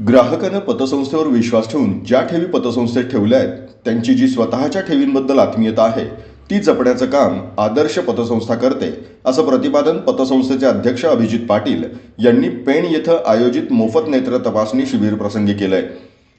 ग्राहकानं पतसंस्थेवर विश्वास ठेवून ज्या ठेवी पतसंस्थेत ठेवल्या आहेत त्यांची जी स्वतःच्या ठेवींबद्दल आत्मीयता आहे ती जपण्याचं काम आदर्श पतसंस्था करते असं प्रतिपादन पतसंस्थेचे अध्यक्ष अभिजित पाटील यांनी पेण येथं आयोजित मोफत नेत्र तपासणी शिबिर प्रसंगी केलंय.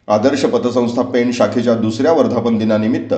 आदर्श पतसंस्था पेण शाखेच्या दुसऱ्या वर्धापन दिनानिमित्त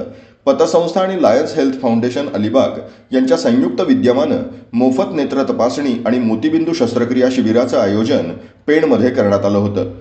पतसंस्था आणि लायन्स हेल्थ फाउंडेशन अलिबाग यांच्या संयुक्त विद्यमानं मोफत नेत्र तपासणी आणि मोतीबिंदू शस्त्रक्रिया शिबिराचं आयोजन पेणमध्ये करण्यात आलं होतं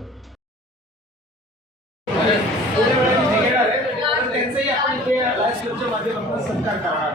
त्यांचाही आपण इथे लाईव्ह माध्यमातून सत्कार करणार.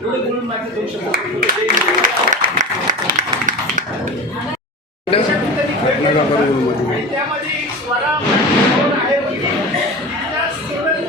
एवढे बोलून माझे दोन शब्द आणि त्यामध्ये एक स्वरा म्हणून आहे मुलगी. तिला सिव्हिल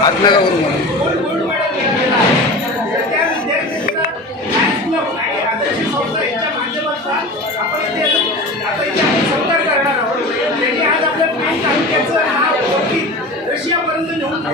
हात नका करू मला गोल्ड गोल्ड मेडल मिळालेलं आहे. तर त्या विद्यार्थ्यांना लायन्स क्लब आणि आदर्श संस्था यांच्या माध्यमातून आपण इथे आता इथे आपण सत्कार करणार आहोत त्यांनी आज आपल्या पेण तालुक्याचं नाव ओळखीत रशियापर्यंत नेऊन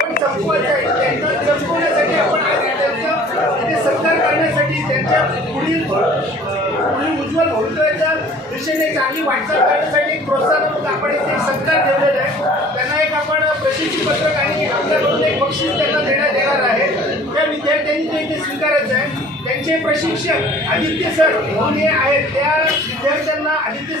हिऱ्यांना आहे. त्यांना संपवण्यासाठी आपण आज त्यांचं ते म्हणजे सत्कार करण्यासाठी त्यांच्या पुढील पुढील उज्ज्वल भवितव्याच्या दिशेने चांगली वाटचाल करण्यासाठी एक प्रोत्साहन म्हणून आपण इथे एक सत्कार ठेवलेला आहे. त्यांना एक आपण प्रसिद्धी पत्रक आणि आपल्याकडून एक बक्षीस त्यांना देण्यात येणार आहे त्या विद्यार्थ्यांनी करायचं आहे. त्यांचे प्रशिक्षक आदित्य सर म्हणून हे आहेत. त्या विद्यार्थ्यांना आदित्य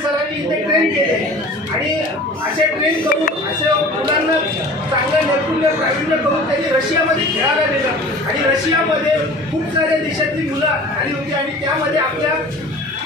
सरांनी इथे ट्रेन केले. आणि असे ट्रेन करून असे मुलांना चांगलं नैपुण्य प्रावीण्य करून त्यांनी रशियामध्ये खेळायला नेलं. आणि रशियामध्ये खूप साऱ्या देशातली मुलं आली होती. आणि त्यामध्ये आपल्या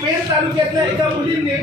पेण तालुक्यातल्या एका मुलींनी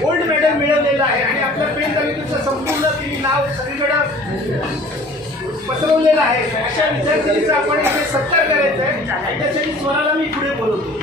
गोल्ड मेडल मिळवलेलं आहे. आणि आपल्या पेण तालुक्याचं संपूर्ण तिने नाव सगळीकडं पसरवलेलं आहे. अशा विद्यार्थिनीचा आपण इथे सत्कार करायचा आहे. त्यासाठी स्वराला मी पुढे बोलवतो.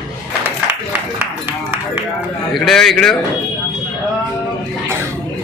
इकडे इकडे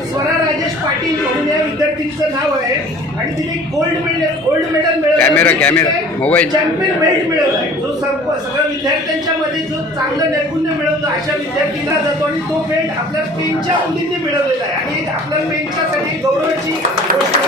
स्वरा राजेश पाटील म्हणून या विद्यार्थिनीचं नाव आहे. आणि तिने गोल्ड मेडल गोल्ड मेडल मिळवलं camera, camera, mobile. Champion belt मिळवला आहे. जो सर्व सगळ्या विद्यार्थ्यांच्या मध्ये जो चांगलं नैपुण्य मिळवतो अशा विद्यार्थीला जातो. आणि तो बेल्ट आपल्या पेनच्या मुलींनी मिळवलेला आहे. आणि आपल्या पेनच्यासाठी गौरवाची गोष्ट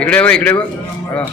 इकडे बघ इकडे बघ. हा.